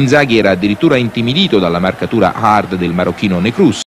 Inzaghi era addirittura intimidito dalla marcatura hard del marocchino Necruz.